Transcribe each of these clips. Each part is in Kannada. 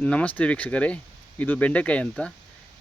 ನಮಸ್ತೆ ವೀಕ್ಷಕರೇ, ಇದು ಬೆಂಡೆಕಾಯಿ ಅಂತ.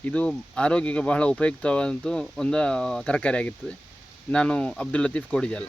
ಇದು ಆರೋಗ್ಯಕ್ಕೆ ಬಹಳ ಉಪಯುಕ್ತವಾದಂಥ ಒಂದು ತರಕಾರಿ ಆಗಿರ್ತದೆ. ನಾನು ಅಬ್ದುಲ್ ಲತೀಫ್ ಕೋಡಿಜಾಲ್.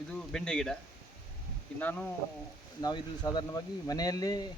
ಇದು ಬೆಂಡೆ ಗಿಡ. ನಾನು, ನಾವು ಇದು ಸಾಧಾರಣವಾಗಿ ಮನೆಯಲ್ಲೇ,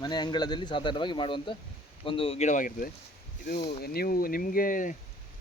ಮನೆ ಅಂಗಳದಲ್ಲಿ ಸಾಧಾರಣವಾಗಿ ಮಾಡುವಂಥ ಒಂದು ಗಿಡವಾಗಿರ್ತದೆ. ಇದು ನೀವು, ನಿಮಗೆ,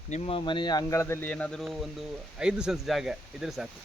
ನಿಮ್ಮ ಮನೆಯ ಅಂಗಳದಲ್ಲಿ ಏನಾದರೂ ಒಂದು ಐದು ಸೆನ್ಸ್ ಜಾಗ ಇದ್ರೆ ಸಾಕು.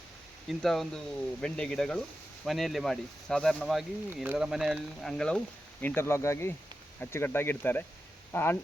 ಇಂಥ ಒಂದು ಬೆಂಡೆ ಗಿಡಗಳು ಮನೆಯಲ್ಲಿ ಮಾಡಿ. ಸಾಧಾರಣವಾಗಿ ಎಲ್ಲರ ಮನೆಯಲ್ಲಿ ಅಂಗಳವು ಇಂಟರ್ಲಾಕ್ ಆಗಿ ಅಚ್ಚುಕಟ್ಟಾಗಿ ಇಡ್ತಾರೆ.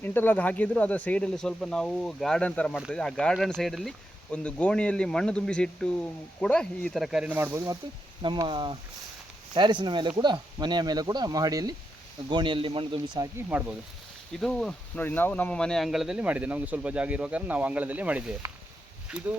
ಇಂಟರ್ಲಾಕ್ ಹಾಕಿದ್ರು ಅದರ ಸೈಡಲ್ಲಿ ಸ್ವಲ್ಪ ನಾವು ಗಾರ್ಡನ್ ಥರ ಮಾಡ್ತೇವೆ ಆ ಗಾರ್ಡನ್ ಸೈಡಲ್ಲಿ ಒಂದು ಗೋಣಿಯಲ್ಲಿ ಮಣ್ಣು ತುಂಬಿಸಿಟ್ಟು ಕೂಡ ಈ ತರಕಾರಿನ ಮಾಡ್ಬೋದು. ಮತ್ತು ನಮ್ಮ ಟ್ಯಾರಿಸಿನ ಮೇಲೆ ಕೂಡ, ಮನೆಯ ಮೇಲೆ ಕೂಡ ಮಹಡಿಯಲ್ಲಿ ಗೋಣಿಯಲ್ಲಿ ಮಣ್ಣು ತುಂಬಿಸಿ ಹಾಕಿ ಮಾಡ್ಬೋದು. ಇದು ನೋಡಿ, ನಾವು ನಮ್ಮ ಮನೆಯ ಅಂಗಳದಲ್ಲಿ ಮಾಡಿದ್ದೇವೆ. ನಮಗೆ ಸ್ವಲ್ಪ ಜಾಗ ಇರುವ ಕಾರಣ ನಾವು ಅಂಗಳದಲ್ಲಿ ಮಾಡಿದ್ದೇವೆ. ಇದು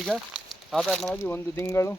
ಈಗ ಸಾಧಾರಣವಾಗಿ ಒಂದು ತಿಂಗಳು,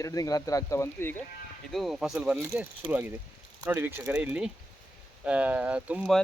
ಎರಡು ತಿಂಗಳ ಹತ್ತಿರ ಆಗ್ತಾ ಬಂತು. ಈಗ ಇದು ಫಸಲು ಬರಲಿಕ್ಕೆ ಶುರುವಾಗಿದೆ. ನೋಡಿ ವೀಕ್ಷಕರೇ, ಇಲ್ಲಿ ತುಂಬಾ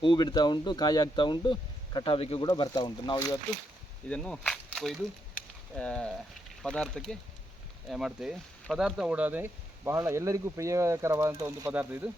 ಹೂ ಬಿಡ್ತಾ ಉಂಟು, ಕಾಯಿ ಆಗ್ತಾ ಉಂಟು, ಕಟಾವಿಗೆ ಕೂಡ ಬರ್ತಾ ಉಂಟು. ನಾವು ಇವತ್ತು ಇದನ್ನು ಕೊಯ್ದು ಪದಾರ್ಥಕ್ಕೆ ಮಾಡ್ತೇವೆ. ಪದಾರ್ಥ ಓಡೋದೇ ಬಹಳ ಎಲ್ಲರಿಗೂ ಪ್ರಿಯಕರವಾದಂಥ ಒಂದು ಪದಾರ್ಥ ಇದು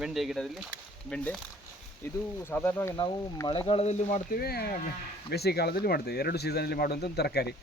ಬೆಂಡೆ ಗಿಡದಲ್ಲಿ, ಬೆಂಡೆ. ಇದು ಸಾಧಾರಣವಾಗಿ ನಾವು ಮಳೆಗಾಲದಲ್ಲಿ ಮಾಡ್ತೇವೆ ಬೇಸಿಗೆಗಾಲದಲ್ಲಿ ಮಾಡ್ತೇವೆ. ಎರಡು ಸೀಸನಲ್ಲಿ ಮಾಡುವಂಥ ತರಕಾರಿ.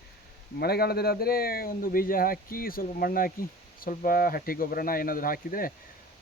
ಮಳೆಗಾಲದಲ್ಲಿ ಆದರೆ ಒಂದು ಬೀಜ ಹಾಕಿ, ಸ್ವಲ್ಪ ಮಣ್ಣು ಹಾಕಿ ಸ್ವಲ್ಪ ಹಟ್ಟಿ ಗೊಬ್ಬರನ ಏನಾದರೂ ಹಾಕಿದರೆ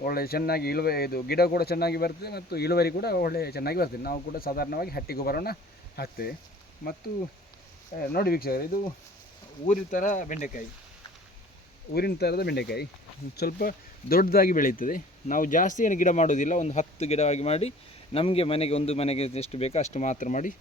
ಒಳ್ಳೆ ಚೆನ್ನಾಗಿ ಇಳುವರಿ, ಇದು ಗಿಡ ಕೂಡ ಚೆನ್ನಾಗಿ ಬರ್ತದೆ ಮತ್ತು ಇಳುವರಿ ಕೂಡ ಒಳ್ಳೆ ಚೆನ್ನಾಗಿ ಬರ್ತದೆ. ನಾವು ಕೂಡ ಸಾಧಾರಣವಾಗಿ ಹಟ್ಟಿ ಗೊಬ್ಬರನ ಹಾಕ್ತೇವೆ. ಮತ್ತು ನೋಡಿ ವೀಕ್ಷಕರು, ಇದು ಊರಿನ ಥರ ಬೆಂಡೆಕಾಯಿ. ಊರಿನ ಥರದ ಬೆಂಡೆಕಾಯಿ. ಸ್ವಲ್ಪ ದೊಡ್ಡದಾಗಿ ಬೆಳೀತದೆ ನಾವು ಜಾಸ್ತಿ ಏನು ಗಿಡ ಮಾಡೋದಿಲ್ಲ ಒಂದು ಹತ್ತು ಗಿಡವಾಗಿ ಮಾಡಿ ನಮಗೆ ಮನೆಗೆ ಒಂದು ಮನೆಗೆ ಎಷ್ಟು ಬೇಕೋ ಅಷ್ಟು ಮಾತ್ರ ಮಾಡಿ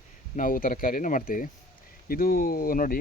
ನಾವು ತರಕಾರಿಯನ್ನು ಮಾಡ್ತೇವೆ. ಇದು ನೋಡಿ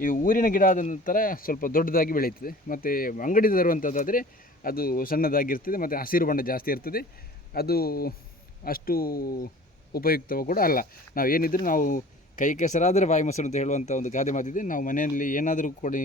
ಇದು ಊರಿನ ಗಿಡ ಆದ ನಂತರ ಸ್ವಲ್ಪ ದೊಡ್ಡದಾಗಿ ಬೆಳೆಯುತ್ತದೆ ಮತ್ತು ಅಂಗಡಿ ತರುವಂಥದ್ದಾದರೆ ಅದು ಸಣ್ಣದಾಗಿರ್ತದೆ, ಮತ್ತು ಹಸಿರು ಬಣ್ಣ ಜಾಸ್ತಿ ಇರ್ತದೆ. ಅದು ಅಷ್ಟು ಉಪಯುಕ್ತವೂ ಕೂಡ ಅಲ್ಲ. ನಾವು ಏನಿದ್ರು ನಾವು ಕೈ ಕೆಸರಾದರೆ ಬಾಯಿ ಮೊಸರು ಅಂತ ಹೇಳುವಂಥ ಒಂದು ಗಾದೆ ಮಾತಿದೆ. ನಾವು ಮನೆಯಲ್ಲಿ ಏನಾದರೂ ಕೊಡಿ,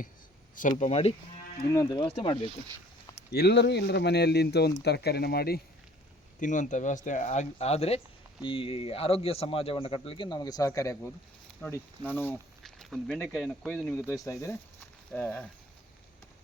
ಸ್ವಲ್ಪ ಮಾಡಿ ತಿನ್ನುವಂಥ ವ್ಯವಸ್ಥೆ ಮಾಡಬೇಕು. ಎಲ್ಲರೂ ಎಲ್ಲರ ಮನೆಯಲ್ಲಿ ಇಂಥ ಒಂದು ತರಕಾರಿನ ಮಾಡಿ ತಿನ್ನುವಂಥ ವ್ಯವಸ್ಥೆ ಆಗಿ, ಆದರೆ ಈ ಆರೋಗ್ಯ ಸಮಾಜವನ್ನು ಕಟ್ಟಲಿಕ್ಕೆ ನಮಗೆ ಸಹಕಾರಿಯಾಗ್ಬೋದು ನೋಡಿ, ನಾನು ಒಂದು ಬೆಂಡೆಕಾಯಿಯನ್ನು ಕೊಯ್ದು ನಿಮಗೆ ತೋರಿಸ್ತಾ ಇದ್ದೇನೆ.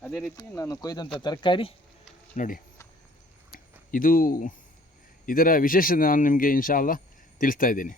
ಅದೇ ರೀತಿ ನಾನು ಕೊಯ್ದಂಥ ತರಕಾರಿ, ನೋಡಿ. ಇದು ಇದರ ವಿಶೇಷ ನಾನು ನಿಮಗೆ ಇನ್ಶಾಲ್ಲ ತಿಳಿಸ್ತಾ ಇದ್ದೇನೆ.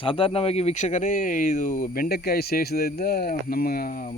ಸಾಧಾರಣವಾಗಿ ವೀಕ್ಷಕರೇ, ಇದು ಬೆಂಡೆಕಾಯಿ ಸೇವಿಸೋದ್ರಿಂದ ನಮ್ಮ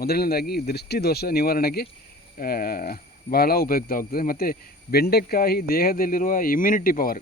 ಮೊದಲನೇದಾಗಿ ದೃಷ್ಟಿದೋಷ ನಿವಾರಣೆಗೆ ಬಹಳ ಉಪಯುಕ್ತವಾಗ್ತದೆ. ಮತ್ತು ಬೆಂಡೆಕಾಯಿ ದೇಹದಲ್ಲಿರುವ ಇಮ್ಯುನಿಟಿ ಪವರ್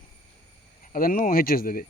ಅದನ್ನು ಹೆಚ್ಚಿಸ್ತದೆ.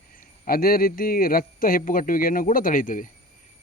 ಅದೇ ರೀತಿ ರಕ್ತ ಹೆಪ್ಪುಗಟ್ಟುವಿಕೆಯನ್ನು ಕೂಡ ತಡೆಯುತ್ತದೆ.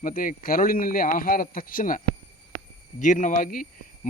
ಮತ್ತು ಕರುಳಿನಲ್ಲಿ ಆಹಾರ ತಕ್ಷಣ ಜೀರ್ಣವಾಗಿ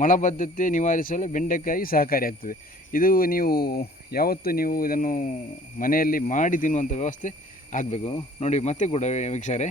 ಮಲಬದ್ಧತೆ ನಿವಾರಿಸಲು ಬೆಂಡೆಕಾಯಿ ಸಹಕಾರಿಯಾಗ್ತದೆ ಇದು ನೀವು ಯಾವತ್ತು ನೀವು ಇದನ್ನು ಮನೆಯಲ್ಲಿ ಮಾಡಿ ತಿನ್ನುವಂಥ ವ್ಯವಸ್ಥೆ ಆಗಬೇಕು. ನೋಡಿ, ಮತ್ತೆ ಕೂಡ ವೀಕ್ಷಕರೇ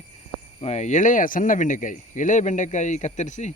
ಎಳೆಯ ಸಣ್ಣ ಬೆಂಡೆಕಾಯಿ, ಎಳೆಯ ಬೆಂಡೆಕಾಯಿ ಕತ್ತರಿಸಿ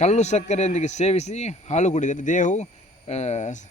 ಕಲ್ಲು ಸಕ್ಕರೆಯೊಂದಿಗೆ ಸೇವಿಸಿ ಹಾಲು ಕುಡಿದರೆ ದೇಹವು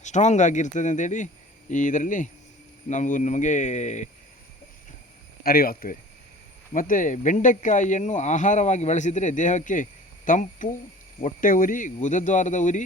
ಸ್ಟ್ರಾಂಗ್ ಆಗಿರ್ತದೆ ಅಂತೇಳಿ ಈ ಇದರಲ್ಲಿ ನಮಗೂ ನಮಗೆ ಅರಿವಾಗ್ತದೆ. ಮತ್ತು ಬೆಂಡೆಕಾಯಿಯನ್ನು ಆಹಾರವಾಗಿ ಬಳಸಿದರೆ ದೇಹಕ್ಕೆ ತಂಪು, ಹೊಟ್ಟೆ ಉರಿ, ಗುದದ್ವಾರದ ಉರಿ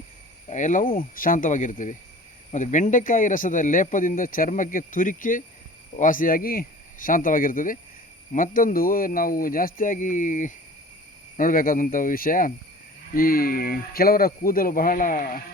ಎಲ್ಲವೂ ಶಾಂತವಾಗಿರುತ್ತದೆ ಮತ್ತು ಬೆಂಡೆಕಾಯಿ ರಸದ ಲೇಪದಿಂದ ಚರ್ಮಕ್ಕೆ ತುರಿಕೆ ವಾಸಿಯಾಗಿ ಶಾಂತವಾಗಿರ್ತದೆ ಮತ್ತೊಂದು ನಾವು ಜಾಸ್ತಿಯಾಗಿ ನೋಡಬೇಕಾದಂಥ ವಿಷಯ, ಈ ಕೆಲವರ ಕೂದಲು ಬಹಳ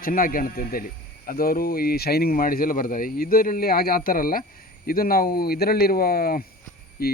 ಚೆನ್ನಾಗಿ ಕಾಣುತ್ತೆ ಅಂತೇಳಿ. ಅದು ಅವರು ಈ ಶೈನಿಂಗ್ ಮಾಡಿಸಲು ಬರ್ತಾರೆ. ಇದರಲ್ಲಿ ಹಾಗೆ ಆ ಥರ ಅಲ್ಲ. ಇದು ನಾವು ಇದರಲ್ಲಿರುವ ಈ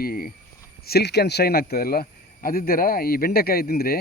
ಸಿಲ್ಕ್ ಆ್ಯಂಡ್ ಶೈನ್ ಆಗ್ತದಲ್ಲ? ಅದಿದ್ದರ ಈ ಬೆಂಡೆಕಾಯಿ ತಿಂದರೆ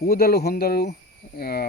ಕೂದಲು ಹೊಂದಲು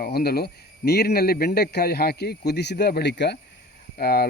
ಹೊಂದಲು ನೀರಿನಲ್ಲಿ ಬೆಂಡೆಕಾಯಿ ಹಾಕಿ ಕುದಿಸಿದ ಬಳಿಕ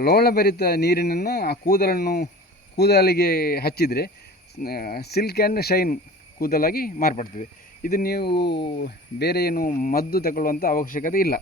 ಲೋಳಭರಿತ ನೀರಿನನ್ನು ಆ ಕೂದಲನ್ನು ಕೂದಲಿಗೆ ಹಚ್ಚಿದರೆ ಸಿಲ್ಕ್ ಆ್ಯಂಡ್ ಶೈನ್ ಕೂದಲಾಗಿ ಮಾರ್ಪಡ್ತದೆ. ಇದು ನೀವು ಬೇರೆ ಏನು ಮದ್ದು ತಗೊಳ್ಳುವಂಥ ಅವಶ್ಯಕತೆ ಇಲ್ಲ.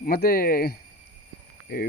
ಮತ್ತು,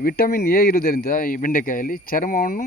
ವಿಟಮಿನ್ ಎ ಇರುವುದರಿಂದ ಈ ಬೆಂಡೆಕಾಯಲ್ಲಿ ಚರ್ಮವನ್ನು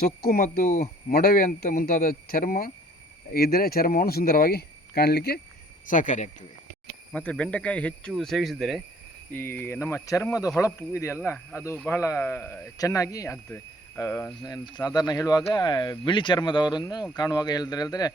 ಸೊಕ್ಕು ಮತ್ತು ಮೊಡವೆ ಅಂತ ಮುಂತಾದ ಚರ್ಮ ಇದ್ದರೆ ಚರ್ಮವನ್ನು ಸುಂದರವಾಗಿ ಕಾಣಲಿಕ್ಕೆ ಸಹಕಾರಿಯಾಗ್ತದೆ ಮತ್ತು ಬೆಂಡೆಕಾಯಿ ಹೆಚ್ಚು ಸೇವಿಸಿದರೆ ಈ ನಮ್ಮ ಚರ್ಮದ ಹೊಳಪು ಇದೆಯಲ್ಲ, ಅದು ಬಹಳ ಚೆನ್ನಾಗಿ ಆಗ್ತದೆ. ಸಾಧಾರಣ ಹೇಳುವಾಗ ಬಿಳಿ ಚರ್ಮದವರನ್ನು ಕಾಣುವಾಗ ಹೇಳಿದ್ರೆ ಹೇಳಿದ್ರೆ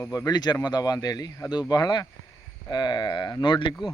ಒಬ್ಬ ಬಿಳಿ ಚರ್ಮದವ ಅಂತ ಹೇಳಿ. ಅದು ಬಹಳ ನೋಡಲಿಕ್ಕೂ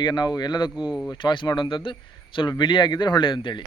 ಈಗ ನಾವು ಎಲ್ಲದಕ್ಕೂ ಚಾಯ್ಸ್ ಮಾಡುವಂಥದ್ದು ಸ್ವಲ್ಪ ಬಿಳಿಯಾಗಿದ್ದರೆ ಒಳ್ಳೆಯದಂತೇಳಿ.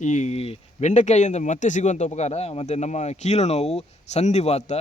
ಈ ಬೆಂಡೆಕಾಯಿಯಿಂದ ಮತ್ತೆ ಸಿಗುವಂಥ ಉಪಕಾರ, ಮತ್ತು ನಮ್ಮ ಕೀಲು ನೋವು, ಸಂಧಿವಾತ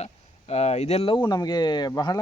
ಇದೆಲ್ಲವೂ ನಮಗೆ ಬಹಳ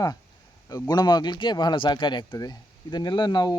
ಗುಣವಾಗಲಿಕ್ಕೆ ಬಹಳ ಸಹಕಾರಿಯಾಗ್ತದೆ ಇದನ್ನೆಲ್ಲ ನಾವು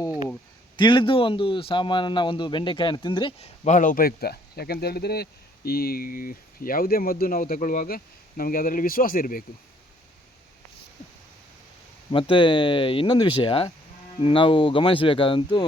ತಿಳಿದು ಒಂದು ಸಾಮಾನನ್ನು, ಒಂದು ಬೆಂಡೆಕಾಯನ್ನು ತಿಂದರೆ ಬಹಳ ಉಪಯುಕ್ತ. ಯಾಕಂತ ಹೇಳಿದರೆ ಈ ಯಾವುದೇ ಮದ್ದು ನಾವು ತಗೊಳ್ಳುವಾಗ ನಮಗೆ ಅದರಲ್ಲಿ ವಿಶ್ವಾಸ ಇರಬೇಕು. ಮತ್ತು ಇನ್ನೊಂದು ವಿಷಯ, ನಾವು ಗಮನಿಸಬೇಕಾದಂತೂ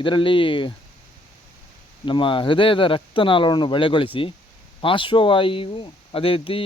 ಇದರಲ್ಲಿ ನಮ್ಮ ಹೃದಯದ ರಕ್ತನಾಳವನ್ನು ಬಳೆಗೊಳಿಸಿ ಪಾರ್ಶ್ವವಾಯು ಅದೇ ರೀತಿ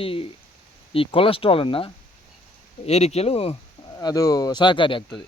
ಈ ಕೊಲೆಸ್ಟ್ರಾಲನ್ನು ಏರಿಕೆಯಲು ಅದು ಸಹಕಾರಿಯಾಗ್ತದೆ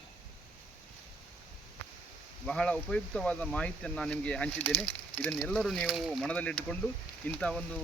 ಬಹಳ ಉಪಯುಕ್ತವಾದ ಮಾಹಿತಿಯನ್ನು ನಾನು ನಿಮಗೆ ಹಂಚಿದ್ದೇನೆ. ಇದನ್ನೆಲ್ಲರೂ ನೀವು ಮನದಲ್ಲಿಟ್ಟುಕೊಂಡು ಇಂಥ ಒಂದು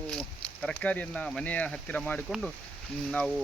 ತರಕಾರಿಯನ್ನು ಮನೆಯ ಹತ್ತಿರ ಮಾಡಿಕೊಂಡು ನಾವು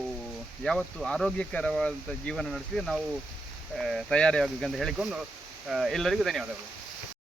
ಯಾವತ್ತು ಆರೋಗ್ಯಕರವಾದಂಥ ಜೀವನ ನಡೆಸಿ ನಾವು ತಯಾರಿಯಾಗಬೇಕಂತ ಹೇಳಿಕೊಂಡು ಎಲ್ಲರಿಗೂ ಧನ್ಯವಾದಗಳು.